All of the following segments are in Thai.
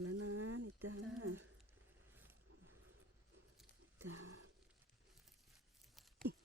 แล้วนะนี่จ้าจ้า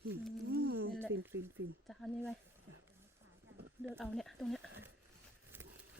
อืมนั่นแหละฟินฟินฟินจะเอานี่ไว้เลือกเอาเนี่ยตรงเนี้ย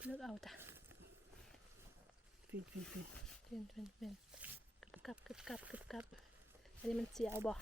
เลือกเอาจ้ะฟินฟินฟินเป็นเป็นเป็นกึบกับกึบกับกึบกับอันนี้มันเสียเอาบ่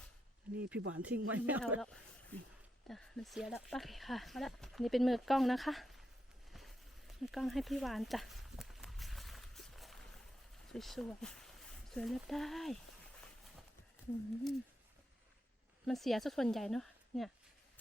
นี่พี่หวานทิ้งไว้ไม่เอาแล้วจ้ะมันเสียแล้วไปค่ะเอาละอันนี่เป็นมือกล้องนะคะมือกล้องให้พี่หวานจ้ะ สวยๆสวยเลือกได้อืมมันเสียซะส่วนใหญ่เนาะเนี่ย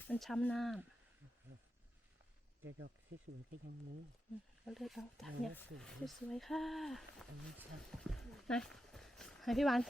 มันช้ำน้แต่ดอกสวยๆก็ยังมีำก็เลือกเอาจ้ะอันเนี่นี้ยสวยสวยๆค่ะอันนี้ชัดให้พี่หวาน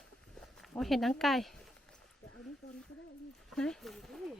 โอ้เห็นหนังไก่ ไหน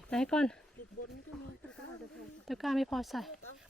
ไหนก่อนตะกร้าไม่พอใส่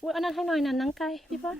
อุ้ยอันนั้นให้หน่อยนะนังไก่พี่พร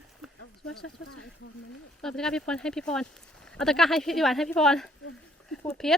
สวยสวยสวยสวยเอาตะกร้าพี่พรให้พี่พรเอาตะกร้าให้พี่หวานให้พี่พรพูดเพี้ย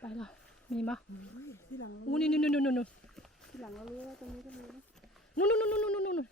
ไปแล้วมีมั้ยที่หลังอู้นี่นี่นี่นี่นี่ ลังเรารู้ว่าตรงนี้ก็มีนะนู่นนู่นนู่นนู่นนู่นนู่น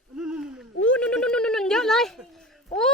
อู้นู่นนู่นนู่นนู่นนู่นเยอะเลยโอ้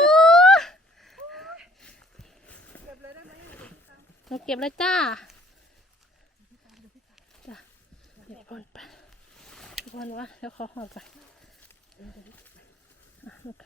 เราเก็บเลยจ้าจ้าเดี๋ยวพอนไปพอนวะเดี๋ยวขอหอมก่อนอะลูก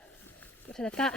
เก็บใส่ตะกร้า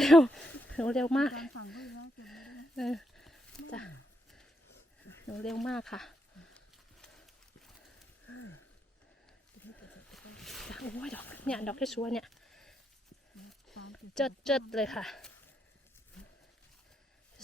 เร็วหนูเร็วมากการสั่งเขาอยู่แล้วเก็บไว้ด้วยเออจ้ะหนูเร็วมากค่ะจ้ะ โอ้ยดอกเนี่ยดอกที่สวยเนี่ยตามติดเจิดเจิดเลยค่ะ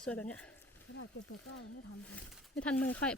สวยแบบเนี้ยขนาดเก็บตัวก็ไม่ทันค่ะไม่ทันมือค่อย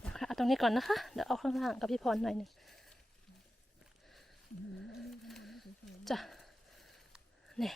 เดี๋ยวค่ะเอาตรงนี้ก่อนนะคะ เดี๋ยวเอาข้างล่างกับพี่พรหน่อยหนึ่งจ้ะเนี่ย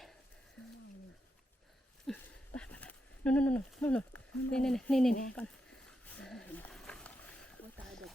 ไปไปไปนู่นนู่นนู่นนู่นนู่นนี่นี่นี่นี่นี่ก่อน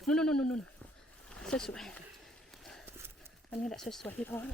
นู่นนู่นนู่นนู่นสวยสวยๆอันนี้แหละสวยๆพี่พร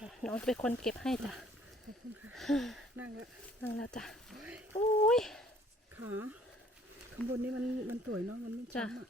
จ้ะน้องจะเป็นคนเก็บให้จ้ะนั่งแล้วนั่งแล้วจ้ะโอ้ยขาข้างบนนี้มันมันสวยเนาะมันไม่จ้ะช้ำอะ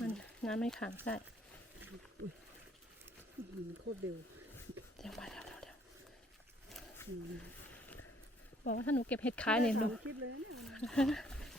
มันงานไม่ขังได้อื้อหือโคตรเร็วเดี๋ยวมาเดี๋ยวเดี๋ยวเดี๋ยวอืมบอกว่าถ้าหนูเก็บเห็ดขายเนี่ยหนูสามคลิปเลยเนี่ย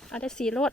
เอาได้สีโรด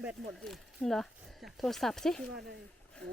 แบตหมดดิเหรอจ้ะโทรศัพท์สิที่ว่าอะไรโอ้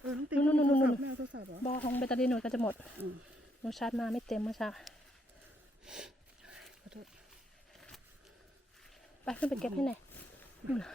เออน้องติ๊นู่นนู่นนู่นนู่นไม่เอาโทรศัพท์เหรอบอของแบตเตอรี่หนูก็จะหมดอืมหนูชาร์จมาไม่เต็มเมื่อเช้าขอโทษไปขึ้นไปเก็บให้หน่อยนู่นน่ะ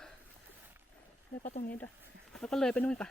แล้วก็ตรงนี้ด้วยแล้วก็เลยไปนู่นก่อน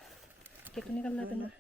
เก็บตรงนี้ก็เลยไปนู่น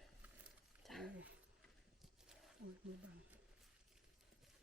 โอ้ยมือบัง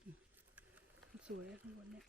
อืมสวยอะข้างบนเนี่ย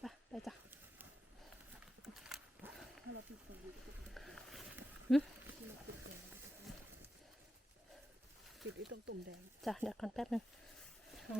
ไปไปจ้ะถ้าเรา ปิดไฟหึปิดไอ้ตรงตุ่มแดงจ้ะเดี๋ยวก่อนแป๊บนึงอ๋อ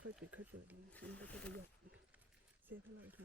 ค่อยปิดค่อยเปิดดูมันก็จะประหยัดเสียเท่าไหร่ที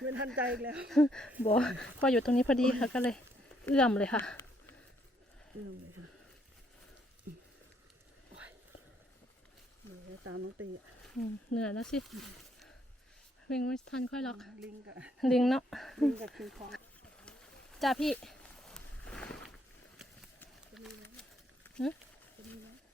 ไม่ทันใจอีกแล้วบอพออยู่ตรงนี้พอดีค่ะก็เลย เอื้อมเลยค่ะเริ่มเลยค่ะอืมโอ้ยเหนื่อยตามน้องตีอะอืม เหนื่อยแล้วสิวิ่งไม่ทันค่อยหรอก ลิงกับลิงเนาะลิงกับคิงคองจ้าพี่หึ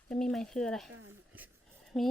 จะมีไหมคืออะไรกล้าเนี่ยมี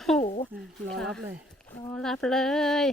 โหอืมรอรับเลย รอรับเลย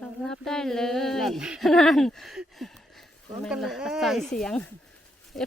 รอรับได้เลย นั่นพร้อมกันเลยประสานเสียง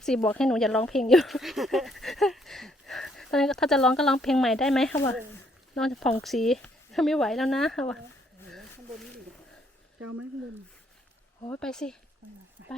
FC บอกให้หนูอย่าร้องเพลงอยู่ตอนนี้ถ้าจะร้องก็ร้องเพลงใหม่ได้ไหมคะว่าน้องจะผ่องสีไม่ไหวแล้วนะคะว่าข้างบนนี่จะเอาไหมข้างบนโอ้ยไปสิ ไป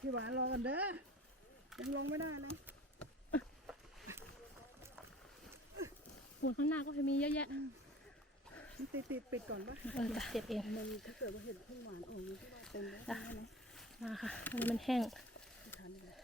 พี่หวานรอกันเด้อยังลงไม่ได้นะหมุนข้างหน้าก็จะมีเยอะแยะ มันติดติดปิดก่อนปะเออจะเก็บเองมันถ้าเกิดว่าเห็นข้างหวานโอ้ยที่ว่าเต็มแล้วจ้ะใช่ไหมมาค่ะอันนี้มันแห้งไม่ทันเลย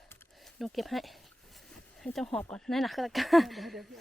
หนูเก็บให้ใให้เจ้าหอบก่อนนั่นน่ะตะกร้าเดี๋ยวเดี๋ยวพี่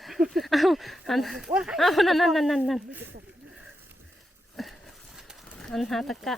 เอาหันเอานั่นนั่นนั่นนั่นนั่นหันหาตะกร้า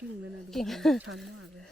กิ้งเลยนะดูกิ่งชันมากเลย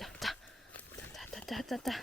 จ้าจ้า จ้าจ้าจ้า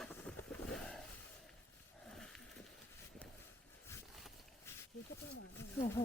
โอ้โห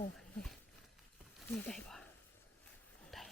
นี่ได้ปะได้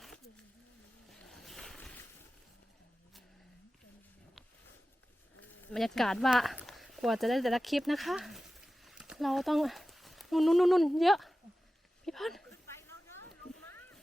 บรรยากาศว่ากว่าจะได้แต่ละคลิปนะคะ เราต้องนุ่นนุ่นนุ่นนุ่นเยอะ พี่พอน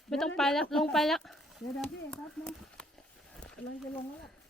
ไม่ต้องไปแล้ว ลงไปแล้ว เดี๋ยวเดี๋ยวพี่ครับนะกำลังจะลงแล้วล่ะ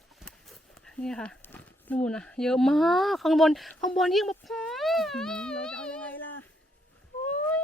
นี่ค่ะนู่นนะเยอะมากข้างบนข้างบนยิ่งแบบอื้อเราจะเอายังไงล่ะโอ้ย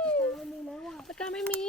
ตะกร้าไม่มี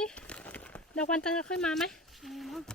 เดี๋ยววันจันทร์จะค่อยมาไหม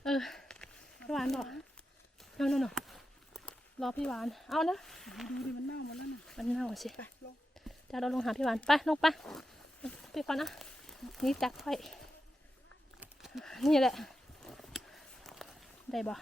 เออพี่หวานบอกโน่นโน่นโน่นรอพี่หวานเอานะดูดิมันเน่าหมดแล้วน่ะมันเน่าสิไปเดี๋ยวเราลงหาพี่หวานไปลงไปไปก่อนนะนี่จักค่อยนี่แหละได้บ่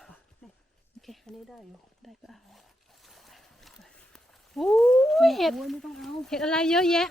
โอเคอันนี้ได้อยู่ได้ก็เอา อุ้ยเห็ดโอ้ยไม่ต้องเอาเห็ดอะไรเยอะแยะ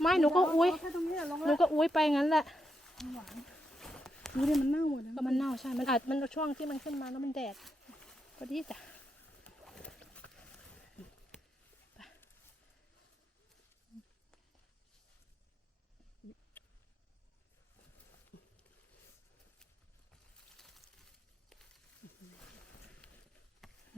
ไม่หนูก็อุ้ยเาแค่ตรงนี้อะลงหแล้นูวก็อุ้ยไปงั้นแหละดูดิมันเน่าหมดนะ ก็มันเน่าใช่ มันอาจมันช่วงที่มันขึ้นมาแล้วมันแดดพอดีจ้ะ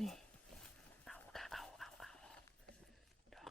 นี่ เอาค่ะเอาเอาเอาดอก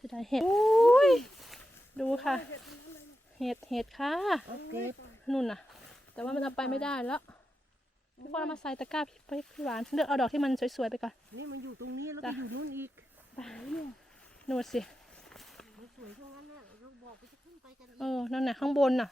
จะ ได้เห็ดอุ้ยดูค่ะ เห็ดเห็ดค่ะเอาเก็บนู่นน่ะ แต่ว่ามันเอาไปไม่ได้แล้วพี่พอเอามาใส่ตะกร้าพี่พี่พี่หวานเลือกเอาดอกที่มันสวยๆไปก่อนนี่มันอยู่ตรงนี้แล้วก็จ้ะอยู่นู่นอีกนู่นสิมันสวยทั้งนั้นน่ะเราบอกไปจะขึ้นไปกันอีกเออนั่นน่ะข้างบนน่ะ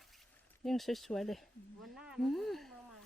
ยิ่งสวยๆเลยวันหน้าเราก็ขึ้นมาใหม่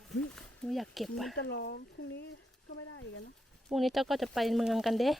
หนูอยากเก็บมัว่ะนจะรอพรุ่งนี้ก็ไม่ได้อีกอะเนอะพรุ่งนี้เจ้าก็จะไปเมืองกันเด้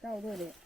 เจ้าด้วยเด็กพวก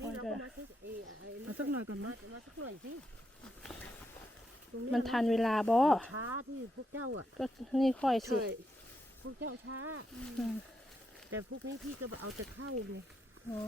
นี้เราก็มาซื้อเอออะไรมาสักหน่อยก่อนมานะมาสักหน่อยสิตรงมันทันเวลาบ่ช้าที่พวกเจ้าอะก็นี่ค่อยสิใช่พวกเจ้าช้า อืมแต่พวกนี้พี่ก็เอาจะเข้าไงอ๋อ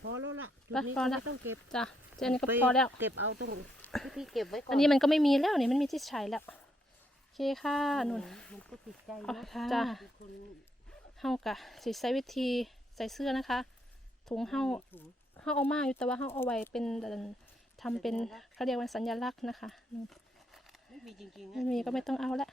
พอแล้วล่ะจุดไปนี้พอก็ละไม่ต้องเก็บจ้ะเจนนี้ก็พอแล้ว เก็บเอาตรงที่เก็บไว้ก่อนอันนี้มันก็ไม่มีแล้วนี่มันมีที่ใช้แล้วโอเคค่ะนุ่นมันก็ติดใจเอานะจ้ะมีคนเฮากะสิใช้วิธีใส่เสื้อนะคะ ถุงเฮาถุง เฮาเอามาอยู่แต่ว่าเฮาเอาไว้เป็นเอิ่นทำเป็นเขาเรียกว่าสัญลักษณ์นะคะอืมไม่มีจริงๆไม่นะมีก็ไม่ต้องเอาละ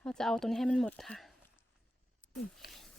เราจะเอาตัวนี้ให้มันหมดค่ะอืม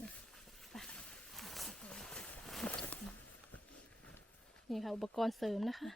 นะไปนี่ค่ะอุปกรณ์เสริมนะคะ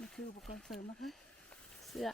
นี่คืออุปกรณ์เสริมนะคะ เสื้อ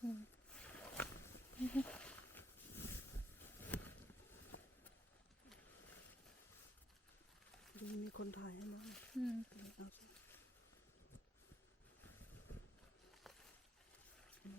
ดูมี คนถ่ายให้มั้งอืม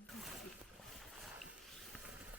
เอาสิ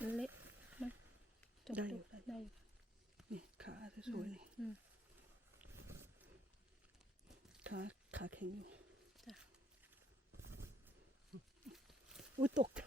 มันเละไหมจบได้อดูยู่ได้ได้อยู่นี่ขาสวยๆนี่อืมขาขาแข็งอยู่จ้ะอุ้ยตกใจ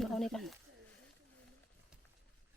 มาเอานี่ก่อน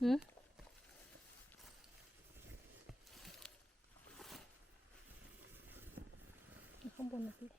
หืมข้างบนนะพี่ บ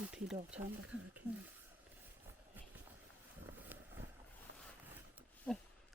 างทีดอกช้ำแต่ขาแข็ง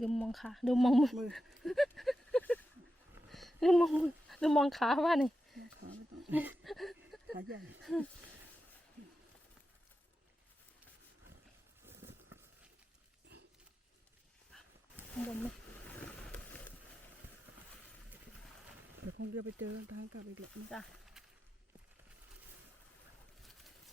ลืมมองขาลืมองมือมือลืมองมือลืมองขาว่านี่ขาไงขาใหญ่ข้างบนไหมเดี๋ยวคงเดียวไปเจอทางกลับอีกแล้วจ้ะ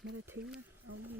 ไม่ได้ทิ้งนะ เอามัน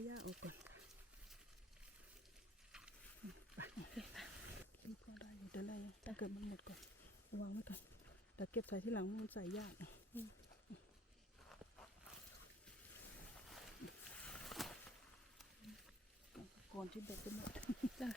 ใบหญ้าออกก่อนอืมไปนี่พอได้อยู่เดี๋ยวได้ยังถ้าเกิดมันหมดก่อนวางไว้ก่อนแต่เก็บใส่ที่หลังมันใส่ยากก่อนที่เบ็ดจะหมดจ้ะ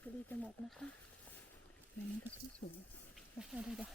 พอดีจะหมดนะคะในนี้ก็สวยไม่ใช่ได้ปะ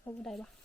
เอาได้ปะ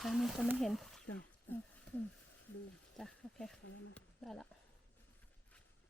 ทางนี้จะไม่เห็นๆจ้ะอืมอืมดูจ้ะโอเคเอาไว้นะได้ละ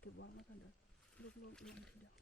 เก็บวางไว้ก่อนเดี๋ยวลูกๆลงทีเดียว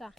จ้ะ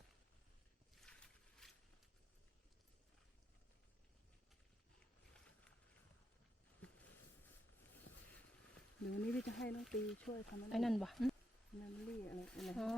เดี๋ยววันนี้พี่จะให้น้องตีช่วยทำไอ้นั่นปะอืมแมมลี่อะไรอะไรอ๋อ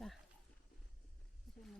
จ้ะเห็นไหม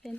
เป็น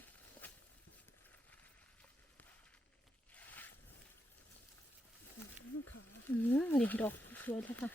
อืมนี่ดอกสวยเลยค่ะ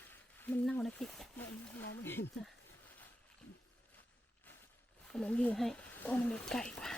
มันเน่านะพี่เราไม่เห็นขนมยืนให้โอ้มันมีไก่กว่า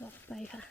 ดอกไปค่ะ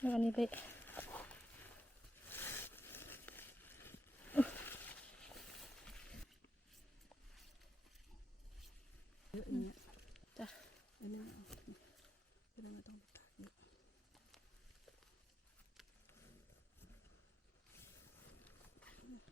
เอาเนื้อให้น้องตีเก็บ แล้วอันนี้ไป เยอะอย่างเงี้ย จ้ะ อันนี้เอาจะได้ไม่ต้องไปตากเยอะ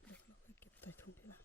เดี๋ยวเราไปเก็บใส่ถุงทีหลัง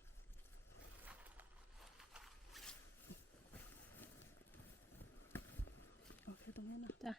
โอเคตรงนี้นะ จ้ะ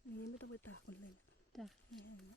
อย่างนี้ไม่ต้องไปตากมันเลย จ้ะ นี่เองนะ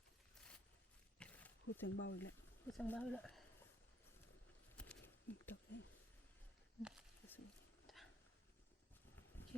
พูดเสียงเบาอีกแล้วผู้สังเบ้าแล้วอืมตรงนี้สวยโอเค